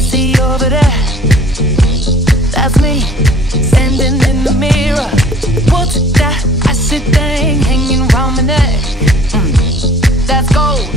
see over there. That's me standing in the mirror. What's that acid thing hanging round my neck? Mm, that's gold.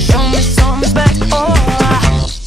Show me some respect. Oh,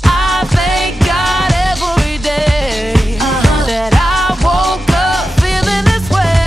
I, thank God every day uh-huh. that I woke up feeling this way,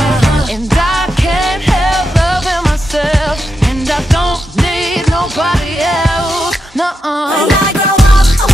uh-huh. and I can't help loving myself, and I don't need nobody else. No. -uh. When I grow up.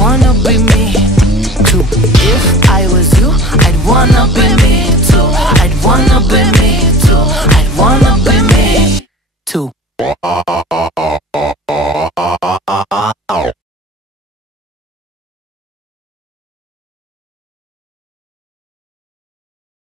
wanna be me too. If I was you, I'd wanna be me too. I'd wanna be me too. I'd wanna be me too.